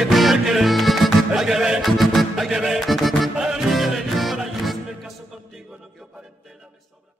que que ver, hay que ver, hay que ver. A la niña le para allí, si me caso contigo, no quiero parentela, me sobra.